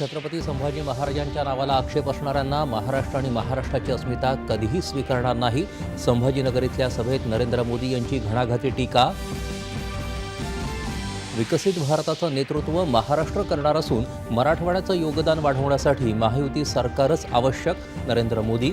छत्रपती संभाजी महाराजांच्या नावाला आक्षेप असणाऱ्यांना महाराष्ट्र आणि महाराष्ट्राची अस्मिता कधीही स्वीकारणार नाही. संभाजीनगर इथल्या सभेत नरेंद्र मोदी यांची घणाघाती टीका. विकसित भारताचं नेतृत्व महाराष्ट्र करणार असून मराठवाड्याचं योगदान वाढवण्यासाठी महायुती सरकारच आवश्यक नरेंद्र मोदी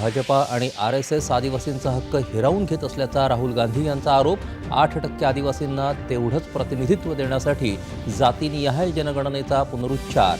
भाजपा आणि आर एस एस आदिवासींचा हक्क हिरावून घेत असल्याचा राहुल गांधी यांचा आरोप आठ टक्के आदिवासींना तेवढंच प्रतिनिधित्व देण्यासाठी जातीनिहाय जनगणनेचा पुनरुच्चार.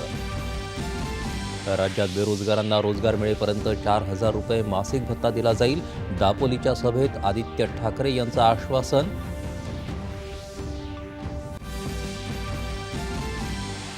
राज्यात बेरोजगारांना रोजगार मिळेपर्यंत चार हजार रुपये मासिक भत्ता दिला जाईल दापोलीच्या सभेत आदित्य ठाकरे यांचं आश्वासन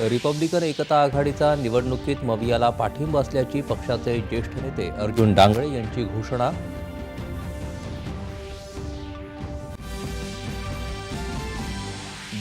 रिपब्लिकन एकता आघाडीचा निवडणुकीत मवियाला पाठिंबा असल्याची पक्षाचे ज्येष्ठ नेते अर्जुन डांगळे यांची घोषणा.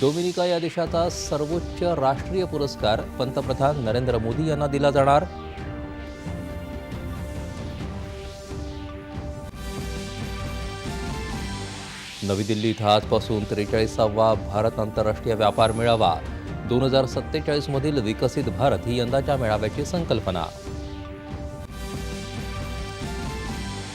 डोमिनिका या देशाचा सर्वोच्च राष्ट्रीय पुरस्कार पंतप्रधान नरेंद्र मोदी यांना दिला जाणार. नवी दिल्ली इथं आजपासून त्रेचाळीसावा भारत आंतरराष्ट्रीय व्यापार मेळावा. दोन हजार सत्तेचाळीसमधील विकसित भारत ही यंदाच्या मेळाव्याची संकल्पना.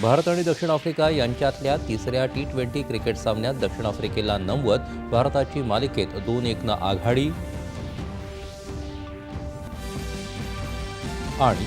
भारत आणि दक्षिण आफ्रिका यांच्यातल्या तिसऱ्या टी ट्वेंटी क्रिकेट सामन्यात दक्षिण आफ्रिकेला नमवत भारताची मालिकेत दोन एकनं आघाडी. आणि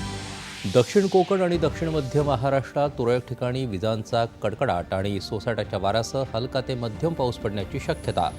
दक्षिण कोकण आणि दक्षिण मध्य महाराष्ट्रात तुरळक ठिकाणी विजांचा कडकडाट आणि सोसाट्याच्या वाऱ्यासह हलका ते मध्यम पाऊस पडण्याची शक्यता.